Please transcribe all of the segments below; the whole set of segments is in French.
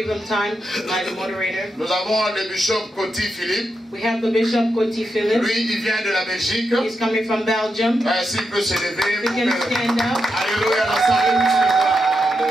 Give him time by the moderator. Nous avons le bishop Coty Philippe. We have the Bishop Koti Philip. Lui, il vient de la Belgique. He's coming from Belgium. Euh, S'il peut se lever. He can stand up. Alléluia, la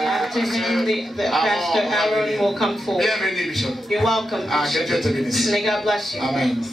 After him, salle the, the Pastor Aaron will come forward. Bienvenue, bishop. You're welcome. Ah, que Dieu te bénisse. May God bless you. Amen.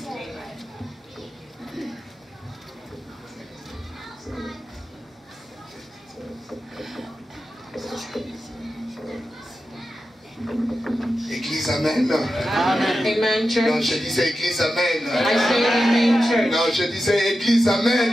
Église, Amen. Amen, Non, je disais Église, Amen. I say Amen, church. Non, je disais Église, Amen.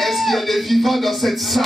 Est-ce qu'il y a des vivants dans cette salle?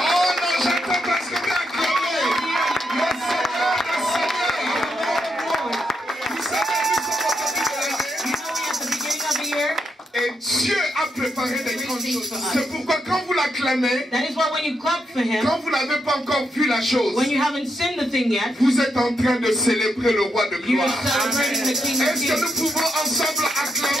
A préparé des grandes choses. C'est pourquoi quand vous l'acclamez, that is why when you clap for him, quand vous n'avez pas encore vu la chose, when you haven't seen the thing yet, vous êtes en train de célébrer le roi de gloire. Est-ce que nous pouvons ensemble acclamer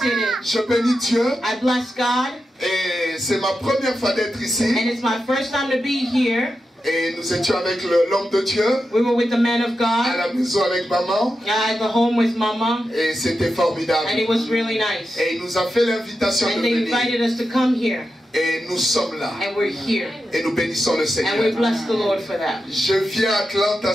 seated. Je bénis Dieu I bless God, et c'est ma première fois d'être ici and it's my first time to be here. Et nous étions avec l'homme de Dieu We were with the man of à God la maison avec maman. At the home with Mama, et c'était formidable. and it was really nice. Et il nous a fait l'invitation de And they venir. invited us to come here, et nous sommes là and we're here, et nous bénissons le and we Seigneur. bless the Lord for that. Je viens à Atlanta,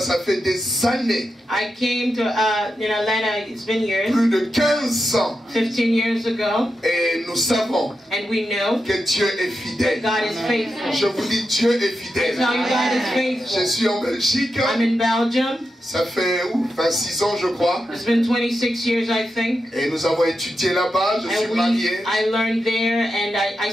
ça fait des années, I came to uh, in Atlanta. It's been years, plus de 15 ans 15 years ago, et nous savons and we know que Dieu est that fidèle. God is faithful. Je vous dis, Dieu est I fidèle. tell you, God is Je faithful. suis en Belgique, I'm in Belgium. Ça fait où, 26 ans je crois, It's been 26 years, I think. et nous avons étudié là-bas, je suis we, marié, I learned there, and I, I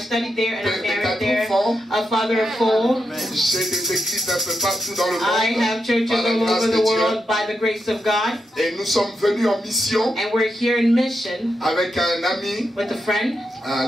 studied there, and père de married there. enfants. A father of four. J'ai des églises un peu partout dans le I monde, have churches all over the world by the grace of God. Et nous sommes venus en mission And we're here in mission avec un ami, with a friend,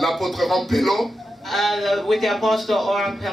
l'apôtre Rampello, uh, with the apostle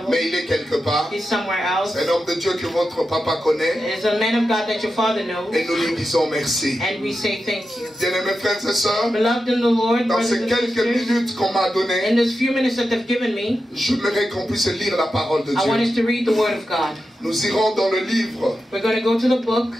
mais il est quelque part. He's somewhere else. Un homme de Dieu que votre papa connaît a man of God that your father knows. et nous lui disons merci. And we say thank you. Bien-aimés frères et sœurs, Beloved in the Lord, dans ces quelques sisters, minutes qu'on m'a in few minutes that they've given me, j'aimerais qu'on puisse lire la parole de I want Dieu. us to read the Word of God. Nous irons dans le livre We're going to go to the book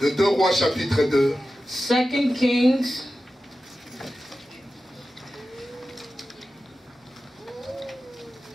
de 2 Rois chapitre 2. Second Kings,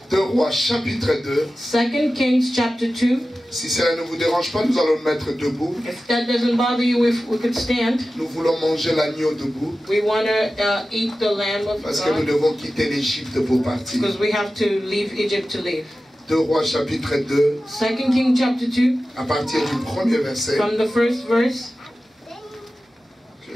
Deux Rois chapitre 2. Second Kings chapter 2. Si cela ne vous dérange pas, nous allons nous mettre debout. If that doesn't bother you, if we could stand, Nous voulons manger l'agneau debout we want to uh, eat the lamb of parce que nous God devons quitter l'Égypte pour partir. because we have to leave Egypt to live. 2 Rois chapitre 2, Second King chapter 2, à partir du premier verset. from the first verse.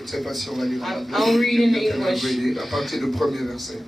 Je ne sais pas si on va lire en I'll- anglais. I'll read in English. À partir du premier verset.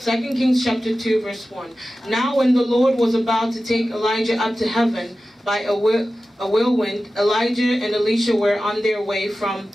Second Kings chapter 2 verse 1. Now when the Lord was about to take Elijah up to heaven by a, a whirlwind, Elijah and Elisha were on their way from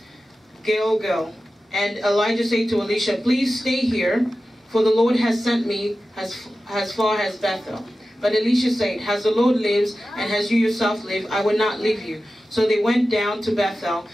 Gilgal. And Elijah said to Elisha, Please stay here, for the Lord has sent me as, as far as Bethel. But Elisha said, As the Lord lives, and as you yourself live, I will not leave you. So they went down to Bethel.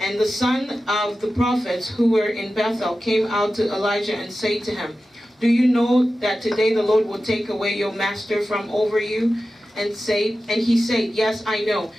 And the son of the prophets who were in Bethel came out to Elijah and said to him, Do you know that today the Lord will take away your master from over you? And say, and he said, Yes, I know.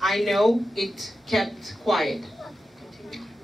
I know it kept quiet.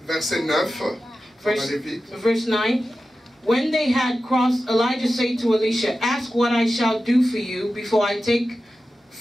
Verset 9. Verse, verse 9. When they had crossed, Elijah said to Elisha, Ask what I shall do for you before I take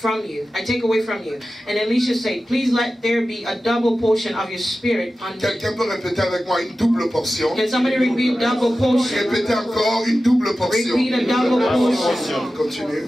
from you. I take away from you. And Elisha said, Please let there be a double portion of your spirit on me. Quelqu'un peut répéter avec moi une double portion. Can somebody repeat double portion? Répétez encore une double portion. Repeat a double portion. Continue.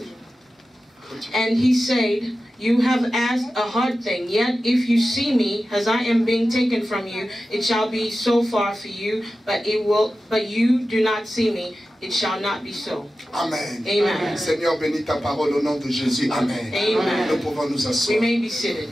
And he said, You have asked a hard thing, yet if you see me as I am being taken from you, it shall be so far for you, but it will but you do not see me, it shall not be so. Amen. Amen. Seigneur, bénis ta parole au nom de Jésus. Amen. Amen. Nous pouvons nous We may be seated.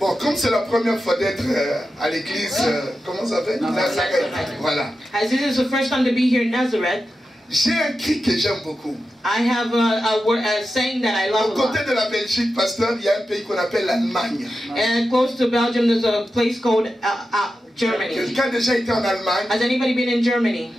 Bon, comme c'est la première fois d'être euh, à l'église, euh, comment ça s'appelle? Nazareth. Voilà. As this is the first time to be here in Nazareth, J'ai un cri que j'aime beaucoup. I have a, a, word, a saying that I Au love a lot. côté de la Belgique, pasteur, il y a un pays qu'on appelle l'Allemagne. And close to Belgium, there's a place called uh, uh, Germany. Quelqu'un a déjà été en Allemagne? Has anybody been in Germany?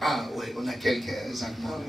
Ah oui, on a quelques Allemands.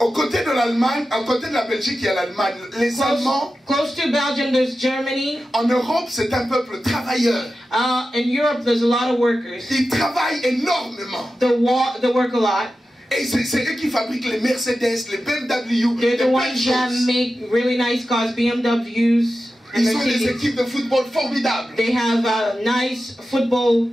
Au côté de l'Allemagne, à côté de la Belgique, il y a l'Allemagne. Les Close, Allemands, close to Belgium, there's Germany. en Europe, c'est un peuple travailleur. Uh, in Europe, there's a lot of workers. Ils travaillent énormément. They, wa- they work a lot. Et c'est eux qui fabriquent les Mercedes, les BMW, They're les the ones that make really nice cars, BMWs, Ils ont des équipes de football formidables. They have uh, nice football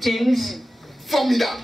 teams, Formidables.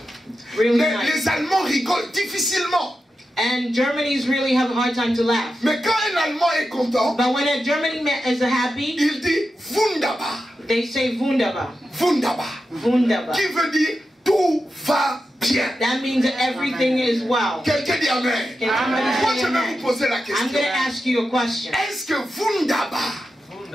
Really Mais nice. les Allemands rigolent difficilement. And Germany's really have a hard time to laugh. Mais quand un Allemand est content, But when a German man is happy, il dit wunderbar, they say wunderbar, wunderbar, wunderbar. qui veut dire tout va bien. That means that everything is well. Quelqu'un dit Amen. Can somebody Moi, je vais vous amen? poser la I'm question. going to ask you a question. Est-ce que wunderbar?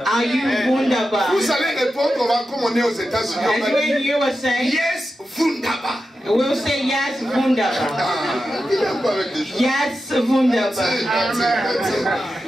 Are you wunderbar? Vous allez répondre, comme on est aux États-Unis. Yes, wunderbar. We'll say yes, wunderbar. Ah, yes, wunderbar.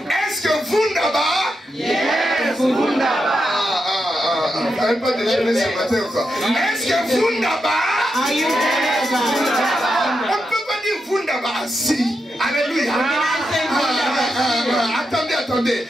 Est-ce que wunderbar? Yes, wunderbar. Ah, pas déjeuner ce matin encore. Est-ce que wunderbar? Are you wunderbar? On ne peut pas dire wunderbar si. Alléluia. Ah, ah, ah, ah, attendez, attendez.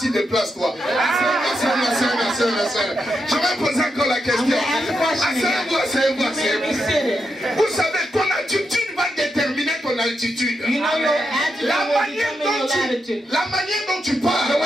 Dit déplace-toi. Je vais poser encore la question. Vous savez, ton attitude va déterminer ton altitude. La manière, dont tu, la manière dont tu parles,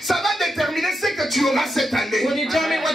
ça va déterminer ce que tu auras cette année. determine what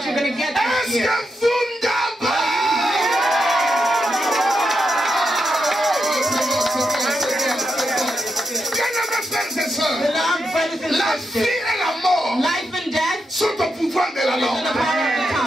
la vie et la mort life and death sont au pouvoir de la langue.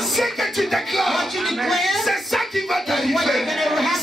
Ce que tu déclares, c'est ça qui va t'arriver.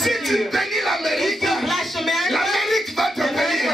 Si tu bénis l'Amérique, l'Amérique va te bénir.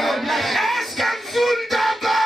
Est-ce que Wunderbar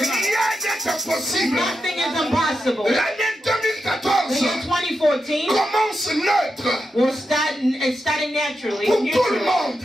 Rien n'est impossible. nothing is impossible. L'année The 2014 year 2014 commence neutre, will start it's starting naturally, Pour tout le monde.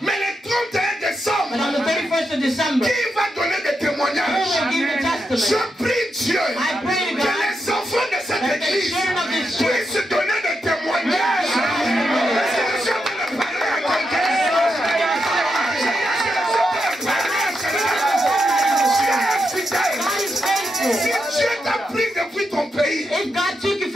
Mais le 31 But décembre, on the 31st of December, qui va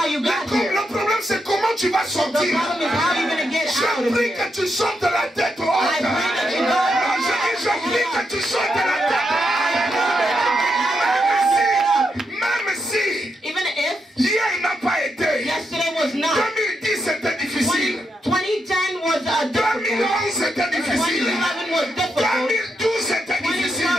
how you Le, got here. le problème c'est comment tu vas The sortir. problem is how you're going to get out Je prie que tu sortes la tête haute.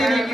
10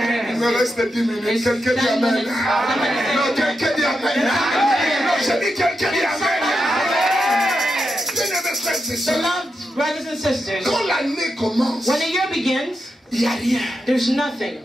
commence, When the year begins, il a rien. There's nothing.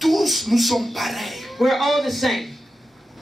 Tous nous sommes pareils. We're all the same.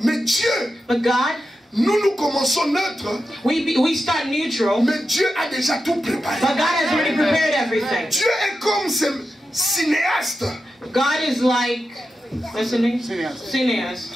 Mais Dieu, But God, nous nous commençons neutre. We, start neutral. Mais Dieu a déjà tout préparé. But God has already prepared everything. Dieu est comme cinéaste. God is like, what's the name? Cineast.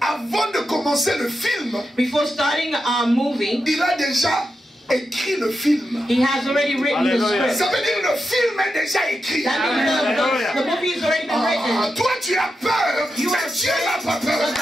Avant de commencer le film, Before starting a movie, il a déjà écrit le film. he has already written the script. Ça veut dire le film est déjà écrit. That means the, the, the movie has already been Ah, written. toi tu as peur, mais Dieu n'a pas peur.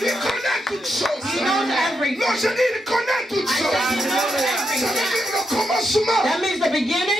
Il connaît toutes choses. He knows everything. Non, je dis il connaît toutes I choses. he knows Ça veut everything. dire le commencement That means the beginning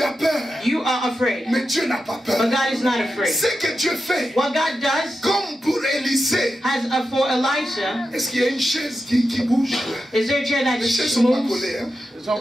tu as peur. You are afraid. Mais Dieu n'a pas But. God is not afraid. Ce que Dieu fait, What God does comme pour Élisée, has uh, for Elijah. est-ce qu'il y a une chaise qui, qui bouge Is there a chair that Les chaises sont pas collées. Hein?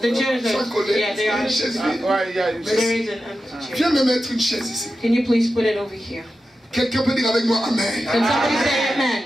The chairs Elles sont are. collées. Yeah, they Il y a are. une chaise vide. Ouais, il y a une There Merci. is an empty chair. Viens me mettre une chaise ici. Can you please put it over here? Quelqu'un peut dire avec moi Amen. Can somebody say amen?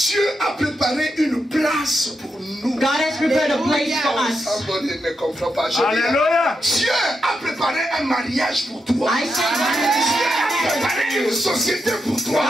Dieu a préparé une place pour nous. God has prepared a place for us. Somebody ne comprend pas. Je dis, Alléluia. Dieu a préparé un mariage pour toi. Dieu a préparé une société pour toi.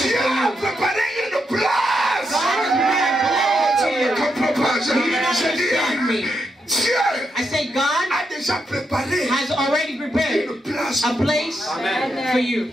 Dieu a préparé une place. Je, je dis, I say God has already prepared a place Amen. for you.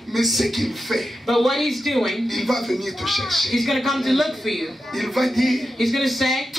But what he's doing, he's going to come to look for you. He's going to say,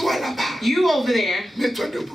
you over there,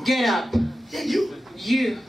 get up. You. You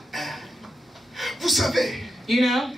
you know,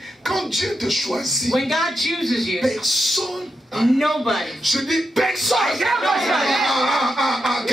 when God chooses you, personne Nobody. Je dis personne. Nobody. Ah, ah, ah,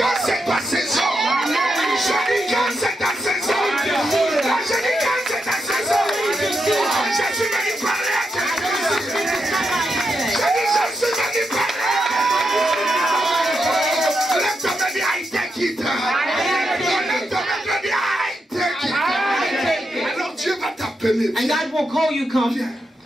And God will call you, come.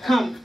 Come.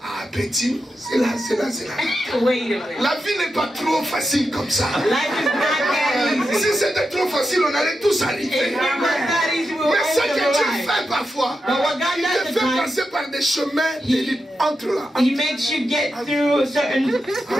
Ah, petit, c'est là, c'est là, c'est là. Wait a minute. La vie n'est pas trop facile comme ça. Life is not that easy. Si c'était trop facile, on allait tous arriver. Mais ce que Dieu fait parfois, But what God il te fait passer par des chemins de- entre là. He makes you get through certain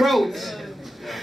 roads.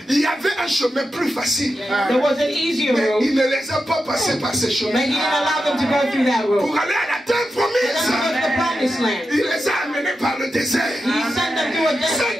Il y avait un chemin plus facile. There was an easier Mais road, il ne les a pas passés par ces but chemins. He didn't allow them to go through that road. Pour aller à la terre to promise, the promised land. il les a amenés par le désert. He sent them through a desert.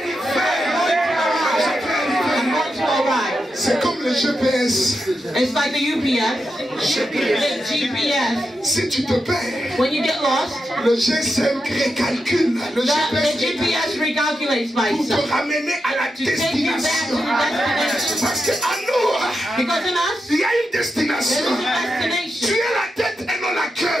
GPS. It's like the UPS, the GPS. Si tu te perds, When you get lost, le GSM recalcule. Le the, the GPS GPS recalculates by pour te itself ramener à la to take you back to destination. the destination. Parce qu'à ah nous, Because in us, il y a une there is destination. a Tu destination. es la tête et non la cœur.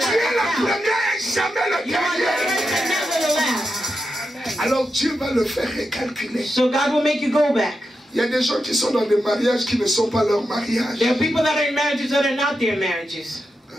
Tu es la première et jamais le You are the dernier. and never the last. Alors Dieu va le faire recalculer. So God will make you go back. Il y a des gens qui sont dans des mariages qui ne sont pas leur mariage. There are people that are in marriages that are not their marriages. Ah,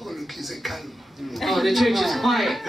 Oh, l'église est calme. Oh, the church is quiet.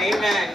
Amen.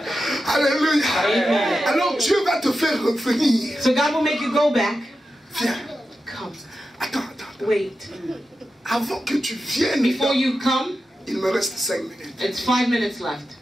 Alléluia. Amen. Alors Dieu va te faire revenir. So God will make you go back. Viens. Come. Attends, attends. Wait. Avant que tu viennes, Before you come, il me reste cinq minutes. it's five minutes left.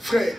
Frère,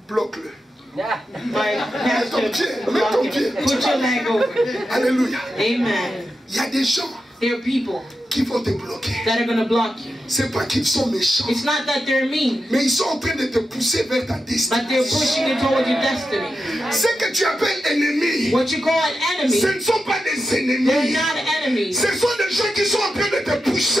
bloque-le. My Mets ton pied, mets ton pied. put your leg over. Alléluia. Amen. Il y a des gens There are people qui vont te bloquer. that are going to block you. C'est pas qu'ils sont méchants, It's not that they're mean, mais ils sont en train de te pousser vers ta but they're pushing you towards your destiny. Ce que tu appelles ennemis, What you call an enemy. ce ne sont pas des they're not enemies. Ce sont des gens qui sont en train de te pousser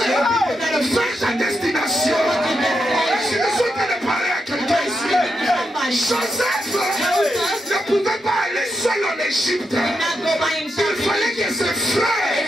vers ta destination. they shipped her. Did not go by himself. Il fallait qu'il se frère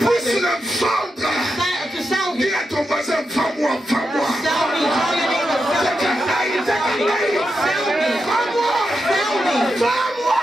puisse le vendre. Il a ton voisin, vends-moi, vends-moi. Take a night, take a night. Vends-moi. Vends-moi. Vends-moi.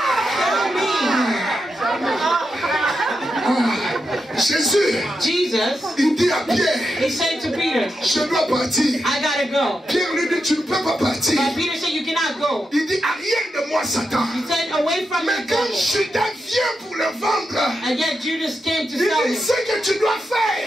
Me. Jésus, Jesus, il dit à Pierre, he said to Peter, je dois partir. I gotta go. Pierre lui dit, tu ne peux pas partir. But Peter said, You cannot go. Il dit, arrière de moi, Satan. He said, Away from me, Mais quand devil. Judas vient pour le vendre, And yet Judas came to il sell dit, ce que tu dois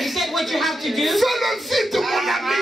He said, What you have to do, fais-le vite, mon ami.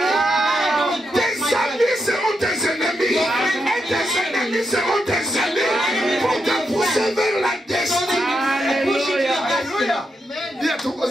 it quick, Tes amis seront tes ennemis. Et tes ennemis seront tes amis. Pour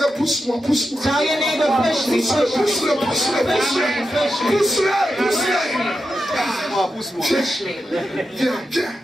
ton voisin, pousse pousse-moi, pousse-moi. Tell your neighbor, push me, Pousse-le, push me, pousse-le, pousse-le, pousse-le. Pousse-le, pousse-le. Viens, push me. viens, viens.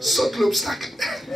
Saute l'obstacle.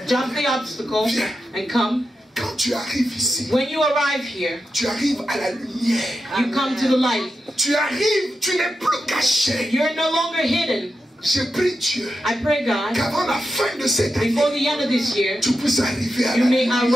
Jump the obstacle and come. Quand tu arrives ici, When you arrive here, tu arrives à la lumière. you come to the light. Tu arrives, tu n'es plus caché. You're no longer hidden. J'ai prie Dieu I pray, God, qu'avant la fin de cette année, before the end of this year, tu puisses arriver à you la may lumière.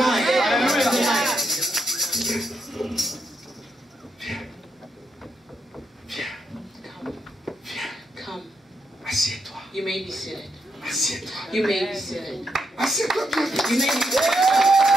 Arrive to the light. Come, come. Assieds-toi, You may be seated. assieds-toi. You may be seated. Assieds-toi bien. You may be seated.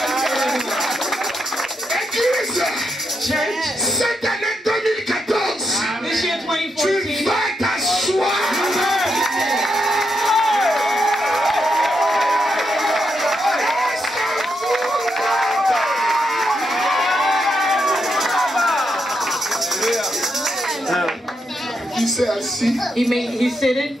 Il s'est assis he may he's seated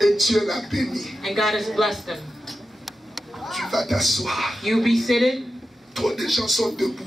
et Dieu l'a béni. and God has blessed him. Tu vas t'asseoir. You be seated. Trop de gens sont debout.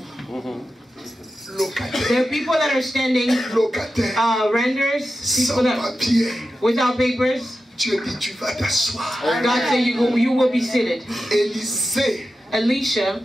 Locataires, There are people that are standing, locataires, uh, renders, people that papier. without papers. Dieu dit tu vas t'asseoir. God said you go, you will be seated. Élisée Elisha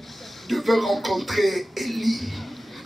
devait rencontrer Élie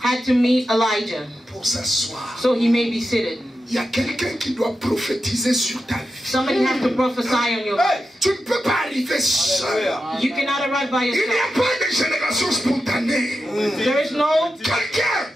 had to meet Elijah, pour s'asseoir. so he may be seated. Il y a quelqu'un qui doit prophétiser sur ta vie. Somebody has to prophesy on your life. Tu ne peux pas arriver seul. You cannot arrive by Il n'y yourself. a pas de génération spontanée. There is no Quelqu'un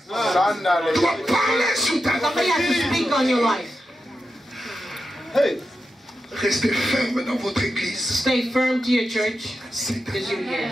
doit parler sur ta somebody has to vie. speak on your life. Restez ferme dans votre église. Stay firm to your church C'est because you're here.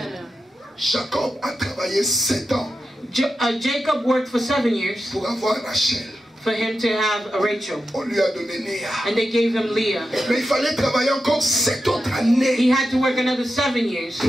Jacob a travaillé sept ans Jo- uh, Jacob worked for seven years pour avoir Rachel. for him to have a Rachel. And they gave him Leah. He had to work another seven years to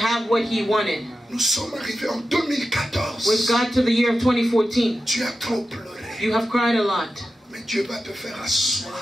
have what he wanted. We've got to the year of 2014. You have cried a lot.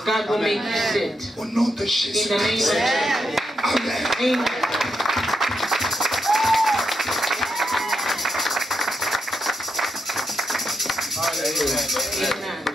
God will Amen. make you sit. In the name of Jesus. Amen. Amen.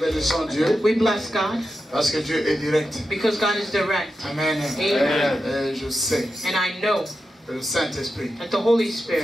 Bénissons Dieu We bless God parce que Dieu est direct. because God is direct. Amen. Amen. Et je sais And I know que le Saint-Esprit that the Holy Spirit